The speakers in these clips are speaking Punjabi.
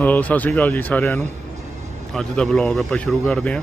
ਸਤਿ ਸ਼੍ਰੀ ਅਕਾਲ ਜੀ ਸਾਰਿਆਂ ਨੂੰ। ਅੱਜ ਦਾ ਬਲੌਗ ਆਪਾਂ ਸ਼ੁਰੂ ਕਰਦੇ ਹਾਂ।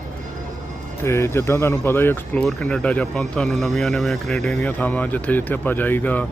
ਤੇ ਜਿੱਦਾਂ ਤੁਹਾਨੂੰ ਪਤਾ ਹੀ ਐਕਸਪਲੋਰ ਕੈਨੇਡਾ 'ਚ ਆਪਾਂ ਤੁਹਾਨੂੰ ਨਵੀਆਂ ਨਵੀਆਂ ਕੈਨੇਡਾ ਦੀਆਂ ਥਾਵਾਂ ਜਿੱਥੇ ਜਿੱਥੇ ਆਪਾਂ ਜਾਈਦਾ,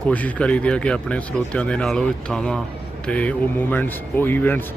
ਕੋਸ਼ਿਸ਼ ਕਰੀਦੀ ਹੈ ਕਿ ਆਪਣੇ ਸਰੋਤਿਆਂ ਦੇ ਨਾਲ ਉਹ ਥਾਵਾਂ ਤੇ ਉਹ ਮੂਮੈਂਟਸ ਉਹ ਇਵੈਂਟਸ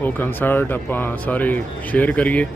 ਉਹ ਕੰਸਰਟ ਆਪਾਂ ਸਾਰੇ ਸ਼ੇਅਰ ਕਰੀਏ।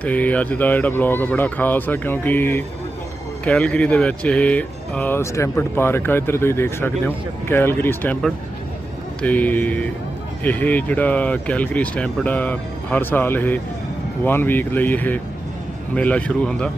ਤੇ ਅੱਜ ਦਾ ਜਿਹੜਾ ਬਲੌਗ ਬੜਾ ਖਾਸ ਹੈ ਕਿਉਂਕਿ ਕੈਲਗਰੀ ਦੇ ਵਿੱਚ ਇਹ ਸਟੈਂਪਡ ਪਾਰਕ ਆ, ਇੱਧਰ ਤੁਸੀਂ ਦੇਖ ਸਕਦੇ ਹੋ। ਕੈਲਗਰੀ ਸਟੈਂਪਡ ਤੇ ਇਹ ਜਿਹੜਾ ਕੈਲਗਰੀ ਸਟੈਂਪਡ ਆ, ਹਰ ਸਾਲ ਇਹ 1 ਵੀਕ ਲਈ ਇਹ ਮੇਲਾ ਸ਼ੁਰੂ ਹੁੰਦਾ।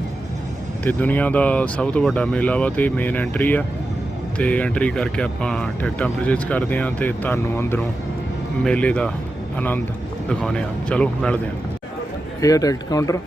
ਤੇ ਦੁਨੀਆ ਦਾ ਸਭ ਤੋਂ ਵੱਡਾ ਮੇਲਾ ਵਾ ਤੇ ਮੇਨ ਐਂਟਰੀ ਆ। ਤੇ ਐਂਟਰੀ ਕਰਕੇ ਆਪਾਂ ਟਿਕਟਾਂ ਪਰਚੇਸ ਕਰਦੇ ਆ ਤੇ ਤੁਹਾਨੂੰ ਅੰਦਰੋਂ ਮੇਲੇ ਦਾ ਆਨੰਦ ਦਿਖਾਉਂਦੇ ਆ ਚਲੋ, ਮਿਲਦੇ ਆ ਇਹ ਆ ਟਿਕਟ ਕਾਊਂਟਰ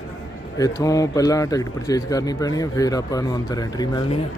ਇੱਥੋਂ ਪਹਿਲਾਂ ਟਿਕਟ ਪਰਚੇਸ ਕਰਨੀ ਪੈਣੀ ਹੈ ਫਿਰ ਆਪਾਂ ਨੂੰ ਅੰਦਰ ਐਂਟਰੀ ਮਿਲਣੀ ਹੈ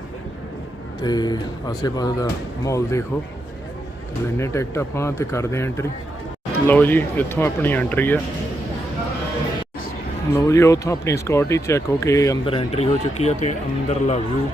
ਤੇ ਆਸੇ-ਪਾਸੇ ਦਾ ਮਾਹੌਲ ਦੇਖੋ। ਲੈਨੇ ਟਿਕਟ ਆਪਾਂ ਤੇ ਕਰਦੇ ਐਂਟਰੀ ਲਓ ਜੀ, ਇੱਥੋਂ ਆਪਣੀ ਐਂਟਰੀ ਆ। ਲਓ ਜੀ, ਉੱਥੋਂ ਆਪਣੀ ਸਿਕਿਉਰਿਟੀ ਚੈੱਕ ਹੋ ਕੇ ਅੰਦਰ ਐਂਟਰੀ ਹੋ ਚੁੱਕੀ ਆ ਤੇ ਅੰਦਰਲਾ ਵਿਊ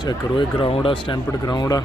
ਚੈੱਕ ਕਰੋ, ਇਹ ਗਰਾਊਂਡ ਆ ਸਟੈਂਪਡ ਗਰਾਊਂਡ ਆ।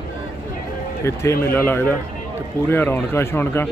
ਇੱਥੇ ਮੇਲਾ ਲੱਗਦਾ ਤੇ ਪੂਰੀਆਂ ਰੌਣਕਾਂ ਸ਼ੌਣਕਾਂ,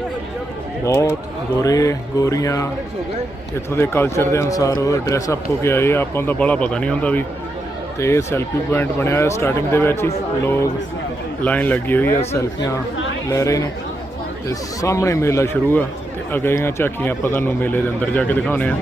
ਬਹੁਤ ਗੋਰੇ ਗੋਰੀਆਂ। ਇੱਥੋਂ ਦੇ ਕਲਚਰ ਦੇ ਅਨੁਸਾਰ ਉਹ ਡਰੈਸ ਅਪ ਹੋ ਕੇ ਆਏ ਆਪਾਂ ਨੂੰ ਤਾਂ ਬੜਾ ਪਤਾ ਨਹੀਂ ਹੁੰਦਾ ਵੀ। ਤੇ ਇਹ ਸੈਲਫੀ ਪੁਆਇੰਟ ਬਣਿਆ ਹੋਇਆ ਸਟਾਰਟਿੰਗ ਦੇ ਵਿੱਚ ਹੀ, ਲੋਕ ਲਾਈਨ ਲੱਗੀ ਹੋਈ ਆ ਸੈਲਫੀਆਂ ਲੈ ਰਹੇ ਨੇ। ਤੇ ਸਾਹਮਣੇ ਮੇਲਾ ਸ਼ੁਰੂ ਆ ਤੇ ਅਗਲੀਆਂ ਝਾਕੀਆਂ ਆਪਾਂ ਤੁਹਾਨੂੰ ਮੇਲੇ ਦੇ ਅੰਦਰ ਜਾ ਕੇ ਦਿਖਾਉਨੇ ਆ।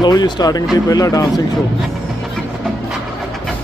ਲਓ ਜੀ ਸਟਾਰਟਿੰਗ ਤੇ ਪਹਿਲਾ ਡਾਂਸਿੰਗ ਸ਼ੋ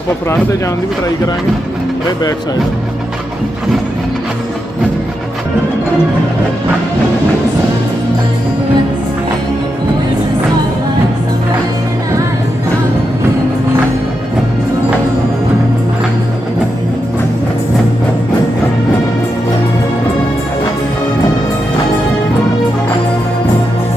ਆਪਾਂ ਫਰੰਟ ਤੇ ਜਾਣ ਦੀ ਵੀ ਟਰਾਈ ਕਰਾਂਗੇ ਪਰ ਬੈਕ ਸਾਈਡ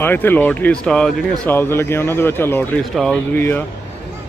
ਆ ਇੱਥੇ ਲੋਟਰੀ ਸਟਾਲ ਜਿਹੜੀਆਂ ਸਟਾਲਸ ਲੱਗੀਆਂ, ਉਹਨਾਂ ਦੇ ਵਿੱਚ ਆ ਲੋਟਰੀ ਸਟਾਲਸ ਵੀ ਆ,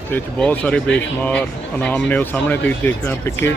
ਤੇ ਇਹ 'ਚ ਬਹੁਤ ਸਾਰੇ ਬੇਸ਼ੁਮਾਰ ਇਨਾਮ ਨੇ ਉਹ ਸਾਹਮਣੇ ਤੁਸੀਂ ਦੇਖ ਰਹੇ ਹੋ ਪਿੱਕੇ,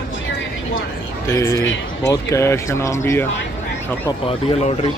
ਤੇ ਬਹੁਤ ਕੈਸ਼ ਇਨਾਮ ਵੀ ਆ ਆਪਾਂ ਪਾ ਦਈਏ ਲੋਟਰੀ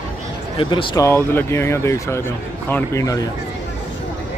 ਇੱਧਰ ਸਟਾਲਸ ਲੱਗੀਆਂ ਹੋਈਆਂ ਦੇਖ ਸਕਦੇ ਹੋ, ਖਾਣ ਪੀਣ ਵਾਲੀਆਂ।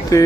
ਤੇ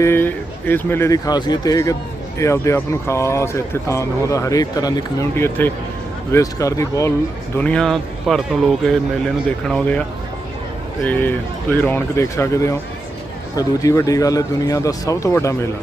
ਇਸ ਮੇਲੇ ਦੀ ਖਾਸੀਅਤ ਇਹ ਕਿ ਇਹ ਆਪਦੇ ਆਪ ਨੂੰ ਖਾਸ ਇੱਥੇ ਤਾਂ ਦਿਖਾਉਂਦਾ, ਹਰੇਕ ਤਰ੍ਹਾਂ ਦੀ ਕਮਿਊਨਿਟੀ ਇੱਥੇ ਵਿਜ਼ਿਟ ਕਰਦੀ, ਬਹੁਤ ਦੁਨੀਆ ਭਰ ਤੋਂ ਲੋਕ ਇਹ ਮੇਲੇ ਨੂੰ ਦੇਖਣ ਆਉਂਦੇ ਆ। ਤੇ ਤੁਸੀਂ ਰੌਣਕ ਦੇਖ ਸਕਦੇ ਹੋ। ਤੇ ਦੂਜੀ ਵੱਡੀ ਗੱਲ ਹੈ ਦੁਨੀਆ ਦਾ ਸਭ ਤੋਂ ਵੱਡਾ ਮੇਲਾ।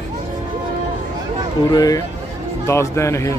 ਪੂਰੇ 10 ਦਿਨ ਇਹ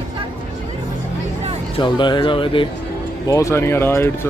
ਚੱਲਦਾ ਹੈਗਾ ਵਾ ਇਹਦੇ। ਬਹੁਤ ਸਾਰੀਆਂ ਰਾਈਡਸ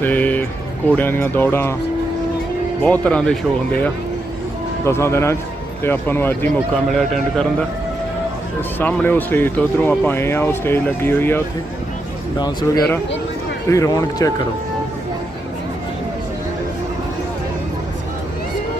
ਤੇ ਘੋੜਿਆਂ ਦੀਆਂ ਦੌੜਾਂ, ਬਹੁਤ ਤਰ੍ਹਾਂ ਦੇ ਸ਼ੋਅ ਹੁੰਦੇ ਆ। ਦਸਾਂ ਦਿਨਾਂ 'ਚ ਤੇ ਆਪਾਂ ਨੂੰ ਅੱਜ ਹੀ ਮੌਕਾ ਮਿਲਿਆ ਅਟੈਂਡ ਕਰਨ ਦਾ। ਸਾਹਮਣੇ ਉਹ ਸਟੇਜ ਤੋਂ ਉਧਰੋਂ ਆਪਾਂ ਆਏ ਆ ਉਹ ਸਟੇਜ ਲੱਗੀ ਹੋਈ ਆ ਉੱਥੇ ਡਾਂਸ ਵਗੈਰਾ। ਤੁਸੀਂ ਰੌਣਕ ਚੈੱਕ ਕਰੋ।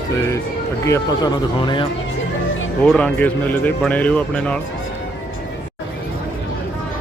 ਤੇ ਅੱਗੇ ਆਪਾਂ ਤੁਹਾਨੂੰ ਦਿਖਾਉਣੇ ਆ ਹੋਰ ਰੰਗ ਇਸ ਮੇਲੇ ਦੇ, ਬਣੇ ਰਹੋ ਆਪਣੇ ਨਾਲ।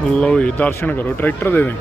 ਲਓ ਜੀ, ਦਰਸ਼ਨ ਕਰੋ, ਟਰੈਕਟਰ ਦੇ ਦੇ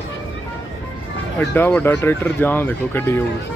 ਐਡਾ ਵੱਡਾ ਟਰੈਕਟਰ ਜਾਂ ਦੇਖੋ ਕਿੱਡੀ ਹੋਊਗੀ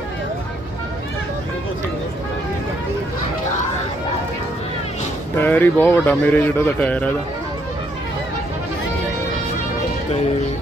ਟਾਇਰ ਹੀ ਬਹੁਤ ਵੱਡਾ, ਮੇਰੇ ਜਿਹੜਾ ਦਾ ਟਾਇਰ ਹੈ ਇਹਦਾ। ਤੇ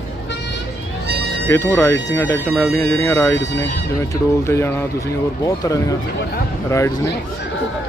ਇਥੋਂ ਰਾਈਡਸ ਦੀਆਂ, ਟਿਕਟ ਮਿਲਦੀਆਂ ਜਿਹੜੀਆਂ ਰਾਈਡਸ ਨੇ, ਜਿਵੇਂ ਚੜੋਲ ਤੇ ਜਾਣਾ, ਤੁਸੀਂ ਹੋਰ ਬਹੁਤ ਤਰ੍ਹਾਂ ਦੀਆਂ ਰਾਈਡਸ ਨੇ।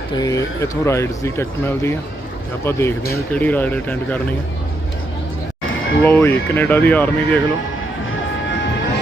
ਤੇ ਇਥੋਂ ਰਾਈਡਸ ਦੀ ਟਿਕਟ ਮਿਲਦੀ ਆ, ਤੇ ਆਪਾਂ ਦੇਖਦੇ ਹਾਂ ਵੀ ਕਿਹੜੀ ਰਾਈਡ ਅਟੈਂਡ ਕਰਨੀ ਆ। ਲਓ ਜੀ, ਕੈਨੇਡਾ ਦੀ ਆਰਮੀ ਦੇਖ ਲਓ।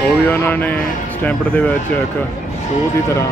ਉਹ ਵੀ ਉਹਨਾਂ ਨੇ ਸਟੈਂਪਡ ਦੇ ਵਿੱਚ ਇੱਕ ਸ਼ੋਅ ਦੀ ਤਰ੍ਹਾਂ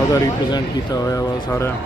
ਉਹਦਾ ਰਿਪਰੈਜ਼ੈਂਟ ਕੀਤਾ ਹੋਇਆ ਵਾ ਸਾਰਾ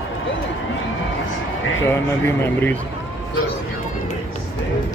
ਇਹਨਾਂ ਦੀ ਮੈਮਰੀਜ਼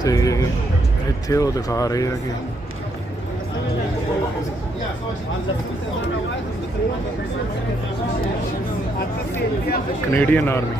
ਤੇ ਇੱਥੇ ਉਹ ਦਿਖਾ ਰਹੇ ਆ ਕਿ ਕੈਨੇਡੀਅਨ ਆਰਮੀ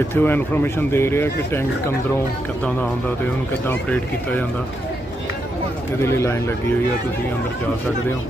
ਇੱਥੇ ਉਹ ਇਨਫੋਰਮੇਸ਼ਨ ਦੇ ਰਿਹਾ ਕਿ ਟੈਂਕ ਅੰਦਰੋਂ ਕਿੱਦਾਂ ਦਾ ਹੁੰਦਾ ਤੇ ਉਹਨੂੰ ਕਿੱਦਾਂ ਆਪਰੇਟ ਕੀਤਾ ਜਾਂਦਾ। ਇਹਦੇ ਲਈ ਲਾਈਨ ਲੱਗੀ ਹੋਈ ਆ, ਤੁਸੀਂ ਅੰਦਰ ਜਾ ਸਕਦੇ ਹੋ।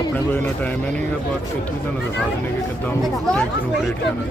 ਆਪਣੇ ਕੋਲ ਇਹਨਾਂ ਟਾਈਮ ਹੈ ਨਹੀਂ ਬਟ ਇੱਥੋਂ ਹੀ ਤੁਹਾਨੂੰ ਦਿਖਾ ਦਿੰਦੇ ਕਿ ਕਿੱਦਾਂ ਉਹ ਟੈਂਕ ਨੂੰ ਆਪਰੇਟ ਕਰਨਾ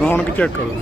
ਰੌਣਕ ਚੈੱਕ ਕਰੋ।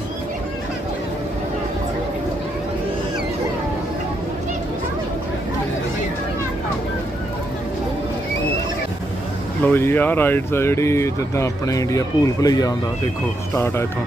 ਲੋ ਜੀ, ਆਹ ਰਾਈਡਸ ਆ ਜਿਹੜੀ ਜਿੱਦਾਂ ਆਪਣੇ ਇੰਡੀਆ ਭੂਲ ਭੁਲਈਆ ਹੁੰਦਾ, ਦੇਖੋ ਸਟਾਰਟ ਆ ਇੱਥੋਂ।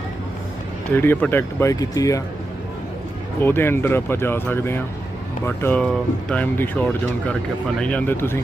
ਤੇ ਜਿਹੜੀ ਆਪਾਂ ਟਿਕਟ ਬਾਈ ਕੀਤੀ ਆ, ਉਹਦੇ ਅੰਡਰ ਆਪਾਂ ਜਾ ਸਕਦੇ ਆ। ਬਟ ਟਾਈਮ uh, ਦੀ ਸ਼ਾਰਟ ਜ਼ੋਨ ਕਰਕੇ ਆਪਾਂ ਨਹੀਂ ਜਾਂਦੇ ਤੁਸੀਂ।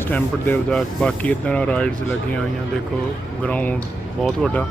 ਸਟੈਂਪਡ ਦੇ ਵਜਾ ਬਾਕੀ ਇਦਾਂ ਰਾਈਡਸ ਲੱਗੀਆਂ ਹੋਈਆਂ, ਦੇਖੋ ਗਰਾਊਂਡ ਬਹੁਤ ਵੱਡਾ।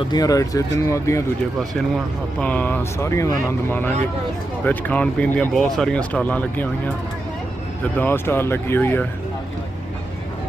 ਅੱਧੀਆਂ ਰਾਈਡਸ ਇੱਧਰ ਨੂੰ, ਅੱਧੀਆਂ ਦੂਜੇ ਪਾਸੇ ਨੂੰ ਆ। ਆਪਾਂ ਸਾਰੀਆਂ ਦਾ ਆਨੰਦ ਮਾਣਾਂਗੇ। ਵਿੱਚ ਖਾਣ ਪੀਣ ਦੀਆਂ ਬਹੁਤ ਸਾਰੀਆਂ ਸਟਾਲਾਂ ਲੱਗੀਆਂ ਹੋਈਆਂ। ਜਿੱਦਾਂ ਸਟਾਲ ਲੱਗੀ ਹੋਈ ਹੈ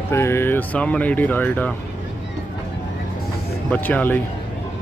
ਤੇ ਸਾਹਮਣੇ ਜਿਹੜੀ ਰਾਈਡ ਆ, ਬੱਚਿਆਂ ਲਈ,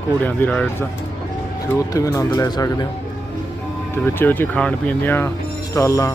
ਘੋੜਿਆਂ ਦੀ ਰਾਈਡਸ ਆ। ਤੇ ਉੱਥੇ ਵੀ ਆਨੰਦ ਲੈ ਸਕਦੇ ਹੋ। ਤੇ ਵਿੱਚ ਵਿੱਚ ਖਾਣ ਪੀਣ ਦੀਆਂ ਸਟਾਲਾਂ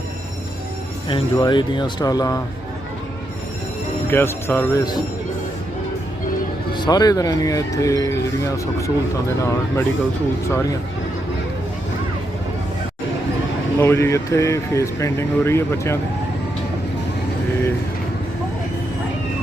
ਇੰਜੋਏ ਦੀਆਂ ਸਟਾਲਾਂ ਗੈਸਟ ਸਰਵਿਸ ਸਾਰੇ ਤਰ੍ਹਾਂ ਦੀਆਂ ਇੱਥੇ ਜਿਹੜੀਆਂ ਸੁੱਖ ਸਹੂਲਤਾਂ ਦੇ ਨਾਲ ਮੈਡੀਕਲ ਸਹੂਲਤ ਸਾਰੀਆਂ। ਲਓ ਜੀ, ਇੱਥੇ ਫੇਸ ਪੇਂਟਿੰਗ ਹੋ ਰਹੀ ਹੈ ਬੱਚਿਆਂ ਦੀ। ਤੇ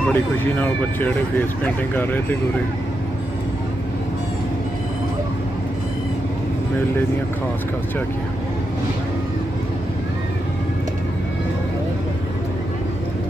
ਬੜੀ ਖੁਸ਼ੀ ਨਾਲ ਬੱਚੇ ਜਿਹੜੇ ਫੇਸ ਪੇਂਟਿੰਗ ਕਰ ਰਹੇ ਤੇ ਗੋਰੇ। ਮੇਲੇ ਦੀਆਂ ਖਾਸ ਖਾਸ ਝਾਕੀਆਂ।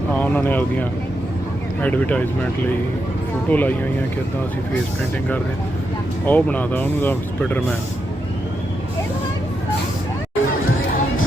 ਆ ਉਹਨਾਂ ਨੇ ਆਪਦੀਆਂ ਐਡਵਰਟਾਈਜ਼ਮੈਂਟ ਲਈ ਫੋਟੋ ਲਾਈਆਂ ਹੋਈਆਂ ਕਿ ਇਦਾਂ ਅਸੀਂ ਫੇਸ ਪੇਂਟਿੰਗ ਕਰਦੇ ਹਾਂ। ਉਹ ਬਣਾਦਾ ਉਹਨੂੰ ਦਾ ਸਪਾਈਡਰਮੈਨ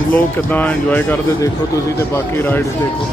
ਲੋਕ ਕਿਦਾਂ ਇੰਜੋਏ ਕਰਦੇ ਦੇਖੋ ਤੁਸੀਂ ਤੇ ਬਾਕੀ ਰਾਈਡਸ ਦੇਖੋ।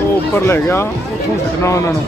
ਉਹ ਉੱਪਰ ਲੈ ਗਿਆ, ਉੱਥੋਂ ਛੱਡਣਾ ਉਹਨਾਂ ਨੂੰ।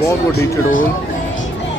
ਬਹੁਤ ਵੱਡੀ ਚੜੋਲ।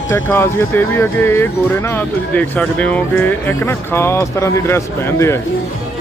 ਤੇ ਖਾਸੀਅਤ ਇਹ ਵੀ ਹੈ ਕਿ ਇਹ ਗੋਰੇ ਨਾ, ਤੁਸੀਂ ਦੇਖ ਸਕਦੇ ਹੋ ਕਿ ਇੱਕ ਨਾ ਖਾਸ ਤਰ੍ਹਾਂ ਦੀ ਡਰੈਸ ਪਹਿਨਦੇ ਆ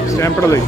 ਸਟੈਂਪਡ ਲਈ।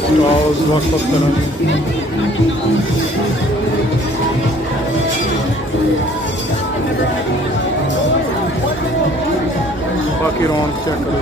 ਸਟਾਲਸ ਵੱਖ ਵੱਖ ਤਰ੍ਹਾਂ ਬਾਕੀ ਰੌਣਕ ਚੈੱਕ ਕਰੋ।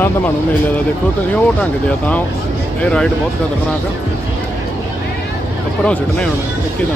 ਆਨੰਦ ਮਾਣੋ ਮੇਲੇ ਦਾ। ਦੇਖੋ, ਤੁਸੀਂ ਉਹ ਢੰਗ ਦੇ ਆ ਤਾਂ ਇਹ ਰਾਈਡ ਬਹੁਤ ਖਤਰਨਾਕ ਆ। ਉੱਪਰੋਂ ਸਿੱਟਨੇ ਹੁਣ, ਇੱਕੇ ਦਾ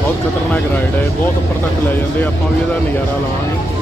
ਬਹੁਤ ਖਤਰਨਾਕ ਰਾਈਡ ਹੈ ਬਹੁਤ ਉੱਪਰ ਤੱਕ ਲੈ ਜਾਂਦੇ ਆਪਾਂ ਵੀ ਇਹਦਾ ਨਜ਼ਾਰਾ ਲਵਾਂਗੇ।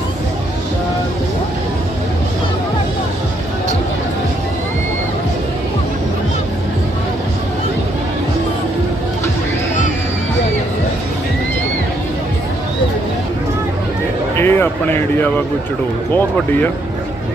ਆਪਣੇ ਇੰਡੀਆ ਵਾ, ਕੋਈ ਚੜੋਲ ਬਹੁਤ ਵੱਡੀ ਆ।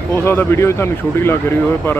ਹੋ ਸਕਦਾ ਵੀਡੀਓ 'ਚ ਤੁਹਾਨੂੰ ਛੋਟੀ ਲੱਗ ਰਹੀ ਹੋਵੇ, ਪਰ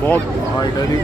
ਬਹੁਤ ਹਾਈਟ ਹੈ ਜੀ।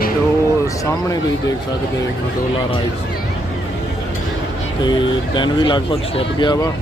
ਤੇ ਉਹ ਸਾਹਮਣੇ ਤੁਸੀਂ ਦੇਖ ਸਕਦੇ ਗਡੋਲਾ ਰਾਈਡਸ ਤੇ ਦਿਨ ਵੀ ਲਗਭਗ ਛਿਪ ਗਿਆ ਵਾ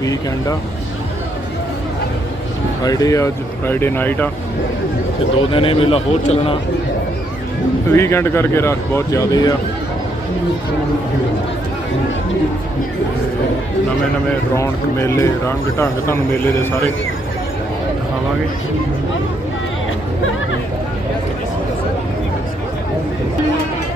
ਵੀਕਐਂਡ ਆ। ਫਰਾਈਡੇ ਆ, ਅੱਜ ਫਰਾਈਡੇ ਨਾਈਟ ਆ। ਤੇ ਦੋ ਦਿਨ ਇਹ ਮੇਲਾ ਹੋਰ ਚੱਲਣਾ। ਵੀਕਐਂਡ ਕਰਕੇ ਰਸ਼ ਬਹੁਤ ਜ਼ਿਆਦਾ ਆ। ਨਵੇਂ ਨਵੇਂ ਰੌਣਕ ਮੇਲੇ, ਰੰਗ ਢੰਗ ਤੁਹਾਨੂੰ ਮੇਲੇ ਦੇ ਸਾਰੇ ਦਿਖਾਵਾਂਗੇ।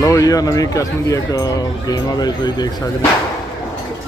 ਲਓ ਜੀ ਆ ਨਵੀਂ ਕਿਸਮ ਦੀ ਇੱਕ ਗੇਮ ਆ ਵਿੱਚ ਤੁਸੀਂ ਦੇਖ ਸਕਦੇ ਹੋ।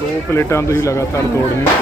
ਦੋ ਪਲੇਟਾਂ ਤੁਸੀਂ ਲਗਾਤਾਰ ਤੋੜਨੀਆਂ।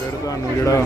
ਫਿਰ ਤੁਹਾਨੂੰ ਜਿਹੜਾ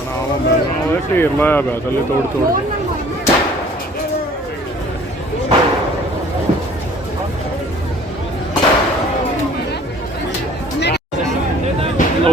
ਇਨਾਮ ਮਿਲਣਾ, ਉਹ ਢੇਰ ਲਾਇਆ ਪਿਆ ਥੱਲੇ ਤੋੜ ਤੋੜ ਕੇ।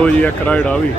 ਲਓ ਜੀ, ਇੱਕ ਰਾਈਡ ਆ ਵੀ।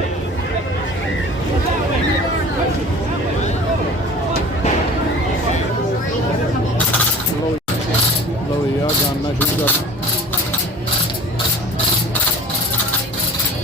ਲਓ ਜੀ- ਆ ਜਾਨਣਾ ਸ਼ੁਰੂ ਕਰਨਾ।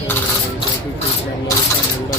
ਤੇ ਕਰ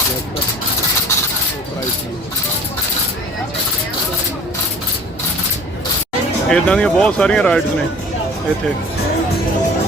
ਇਦਾਂ ਦੀਆਂ ਬਹੁਤ ਸਾਰੀਆਂ ਰਾਈਡਸ ਨੇ ਇੱਥੇ।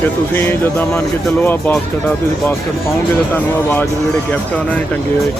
ਕਿ ਤੁਸੀਂ ਜਦੋਂ ਮੰਨ ਕੇ ਚੱਲੋ ਆ ਬਾਸਕਟ ਆ, ਤੁਸੀਂ ਬਾਸਕਟ ਪਾਓਗੇ ਤਾਂ ਤੁਹਾਨੂੰ ਆਵਾਜ਼ ਜਿਹੜੇ ਗਿਫਟ ਆ, ਉਹਨਾਂ ਨੇ ਟੰਗੇ ਹੋਏ,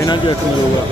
ਇਹਨਾਂ 'ਚ ਇੱਕ ਮਿਲੂਗਾ।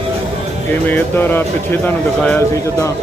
ਕਿਵੇਂ ਇੱਧਰ ਆ, ਪਿੱਛੇ ਤੁਹਾਨੂੰ ਦਿਖਾਇਆ ਸੀ ਜਿੱਦਾਂ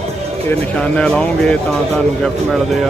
ਇਹ ਨਿਸ਼ਾਨੇ ਲਾਉਂਗੇ ਤਾਂ ਤੁਹਾਨੂੰ ਗਿਫਟ ਮਿਲਦੇ ਆ।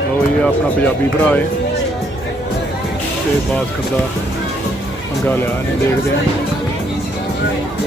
ਤੇ ਉਹ ਇਹ ਆਪਣਾ ਪੰਜਾਬੀ ਭਰਾ ਹੈ ਤੇ ਬਾਸਕਟ ਦਾ ਪੰਗਾ ਲਿਆ ਨੇ ਦੇਖਦੇ ਆ।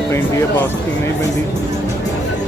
ਪੈਂਦੀ ਹੈ ਬਾਸਕਟ ਨਹੀਂ ਪੈਂਦੀ?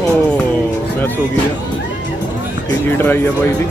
ਉਹ ਮਿਸ ਹੋ ਗਈ ਆ। ਤੀਜੀ ਟਰਾਈ ਆ ਬਾਈ ਦੀ।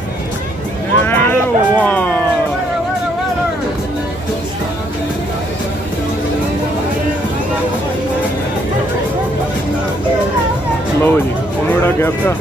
ਲਓ ਜੀ, ਉਹਨੂੰ ਜਿਹੜਾ ਗਿਫਟ ਆ,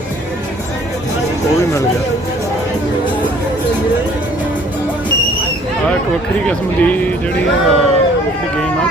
ਉਹ ਵੀ ਮਿਲ ਗਿਆ। ਆ ਇੱਕ ਵੱਖਰੀ ਕਿਸਮ ਦੀ ਜਿਹੜੀ ਗੇਮ ਆ।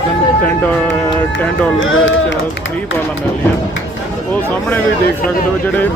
ਤੁਹਾਨੂੰ 10 10 ਡਾਲਰ ਦੇ ਵਿੱਚ 3 ਬਾਲਾਂ ਮਿਲਦੀਆਂ। ਉਹ ਸਾਹਮਣੇ ਵੀ ਦੇਖ ਸਕਦੇ ਹੋ ਜਿਹੜੇ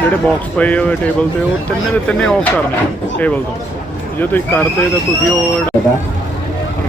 ਜਿਹੜੇ ਬਾਕਸ ਪਏ ਹੋਏ ਟੇਬਲ ਤੇ ਉਹ ਤਿੰਨੇ ਦੇ ਤਿੰਨੇ ਆਫ ਕਰਨੇ ਟੇਬਲ ਤੋਂ ਜੇ ਤੁਸੀਂ ਕਰਦੇ ਤਾਂ ਤੁਸੀਂ ਉਹ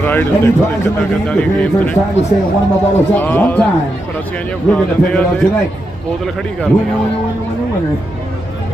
ਰਾਈਡ Many ਦੇਖੋ times in ਕਿੱਦਾਂ the game, ਕਿੱਦਾਂ the ਦੀ very ਗੇਮਸ first ਨੇ time we say one of my bottles up one time. ਰਸੀਆਂ ਜਿਹੀਆਂ We're ਬਣਾ gonna pick ਦਿੰਦੇ it ਆ up ਤੇ tonight. ਬੋਤਲ ਖੜੀ ਕਰ Winner, ਦਿੰਦੇ winner, winner, winner, winner.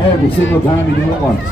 Every single time you do it once.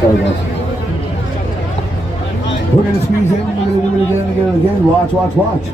Sorry, guys. We're gonna squeeze in. We're gonna do it again and again and again. Watch, watch, watch.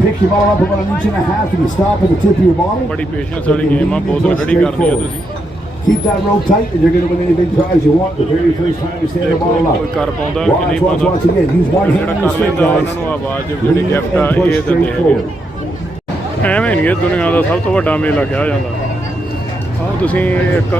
Pick your bottle up about an inch and a half, and you stop at the tip of your bottle. ਬੜੀ ਪੇਸ਼ੈਂਸ ਵਾਲੀ ਗੇਮ ਆ ਬੋਤਲ ਖੜੀ ਕਰਨੀ ਆ ਤੁਸੀਂ Keep that rope tight, and you're gonna win any big prize you want the very first time you stand the ਦੇਖੋ bottle ਕੋਈ up. ਕਰ ਪਾਉਂਦਾ ਕਿ ਨਹੀਂ Watch, watch, ਪਾਉਂਦਾ watch again. Use one ਜਿਹੜਾ hand on the ਕਰ stick, ਲੈਂਦਾ ਉਹਨਾਂ guys. ਨੂੰ ਆਵਾਜ਼ ਜਿਹੜੀ Lean ਗਿਫਟ ਆ and push ਇਹ ਦਿੰਦੇ straight ਹੈਗੇ forward. ਐਵੇਂ ਨਹੀਂ ਇਹ ਦੁਨੀਆ ਦਾ ਸਭ ਤੋਂ ਵੱਡਾ ਮੇਲਾ ਕਿਹਾ ਜਾਂਦਾ ਆਹ ਤੁਸੀਂ ਇੱਕ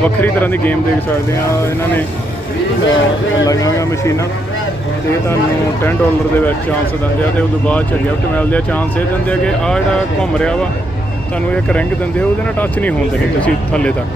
ਵੱਖਰੀ ਤਰ੍ਹਾਂ ਦੀ ਗੇਮ ਦੇਖ ਸਕਦੇ ਆ ਇਹਨਾਂ ਨੇ ਅਹ, ਲਾਈਆਂ ਹੋਈਆਂ ਮਸ਼ੀਨਾਂ ਤੇ ਤੁਹਾਨੂੰ 10 ਡਾਲਰ ਦੇ ਵਿੱਚ ਚਾਂਸ ਦਿੰਦੇ ਆ ਤੇ ਉਸ ਤੋਂ ਬਾਅਦ ਚ ਗਿਫਟ ਮਿਲਦੇ ਆ। ਚਾਂਸ ਇਹ ਦਿੰਦੇ ਆ ਕਿ ਆ ਜਿਹੜਾ ਘੁੰਮ ਰਿਹਾ ਵਾ, ਤੁਹਾਨੂੰ ਇੱਕ ਰਿੰਗ ਦਿੰਦੇ ਆ, ਉਹਦੇ ਨਾਲ ਟੱਚ ਨਹੀਂ ਹੋਣ ਦੇਣੀ ਤੁਸੀਂ ਥੱਲੇ ਤੱਕ।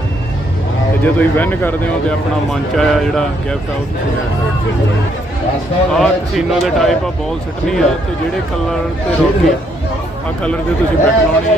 ਤੇ ਜੇ ਤੁਸੀਂ ਵਿਨ ਕਰਦੇ ਹੋ ਤੇ ਆਪਣਾ ਮੰਚ ਆ ਜਿਹੜਾ ਗਿਫਟ ਆ, ਉਹ ਤੁਸੀਂ ਲੈ ਸਕਦੇ ਆਹ ਕਸੀਨੋ ਦੇ ਟਾਈਪ ਆ ਬਾਲ ਸਿੱਟਣੀ ਆ ਤੇ ਜਿਹੜੇ ਕਲਰ ਤੇ ਰੋਕੀ ਆ ਕਲਰ ਦੇ ਤੁਸੀਂ ਬੈਟ ਲਾਉਣੀ ਆ।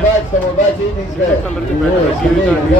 ਜਿਹੜੇ ਕਲਰ 'ਚ ਬੈਟ ਲੱਗੀ ਹੋਈ ਤੁਹਾਡੀ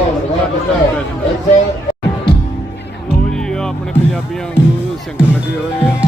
ਲੋ ਜੀ ਆਪਣੇ ਪੰਜਾਬੀਆਂ ਨੂੰ ਸਿੰਗਰ ਲੱਗੇ ਹੋਏ ਆ।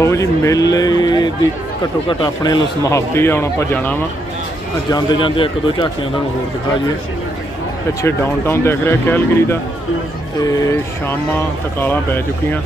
ਲੋ ਜੀ, ਮੇਲੇ ਦੀ ਘੱਟੋ ਘੱਟ ਆਪਣੇ ਨੂੰ ਸਮਾਪਤੀ ਆ, ਹੁਣ ਆਪਾਂ ਜਾਣਾ ਵਾ। ਜਾਂਦੇ ਜਾਂਦੇ ਇੱਕ ਦੋ ਝਾਕੀਆਂ ਤੁਹਾਨੂੰ ਹੋਰ ਦਿਖਾ ਜੀਏ ਪਿੱਛੇ ਡਾਊਨਟਾਊਨ ਦਿਖ ਰਿਹਾ ਕੈਲਗਰੀ ਦਾ ਤੇ ਸ਼ਾਮਾਂ ਤਕਾਲਾਂ ਪੈ ਚੁੱਕੀਆਂ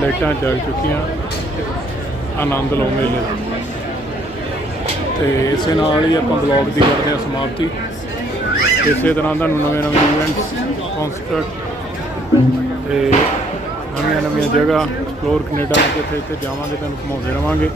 ਲਾਈਟਾਂ ਜਗ ਚੁੱਕੀਆਂ, ਆਨੰਦ ਲਓ ਮੇਲੇ ਦਾ। ਤੇ ਇਸੇ ਨਾਲ ਹੀ ਆਪਾਂ ਬਲੌਗ ਦੀ ਕਰਦੇ ਹਾਂ ਸਮਾਪਤੀ। ਇਸੇ ਤਰ੍ਹਾਂ ਤੁਹਾਨੂੰ ਨਵੇਂ ਨਵੇਂ ਇਵੈਂਟਸ ਕਨਸਰਟ ਤੇ ਨਵੀਆਂ ਨਵੀਆਂ ਜਗ੍ਹਾ ਐਕਸਪਲੋਰ ਕੈਨੇਡਾ ਜਿੱਥੇ ਇੱਥੇ ਜਾਵਾਂਗੇ, ਤੁਹਾਨੂੰ ਘੁਮਾਉਂਦੇ ਰਵਾਂਗੇ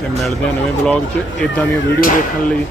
ਤੇ ਮਿਲਦੇ ਹਾਂ ਨਵੇਂ ਬਲੌਗ 'ਚ। ਇਦਾਂ ਦੀਆਂ ਵੀਡੀਓ ਦੇਖਣ ਲਈ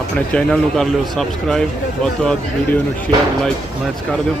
ਆਪਣੇ ਚੈਨਲ ਨੂੰ ਕਰ ਲਿਓ ਸਬਸਕ੍ਰਾਈਬ ਵੱਧ ਤੋਂ ਵੱਧ ਵੀਡੀਓ ਨੂੰ ਸ਼ੇਅਰ ਲਾਈਕ ਕਮੈਂਟਸ ਕਰ ਦਿਓ।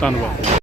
ਧੰਨਵਾਦ।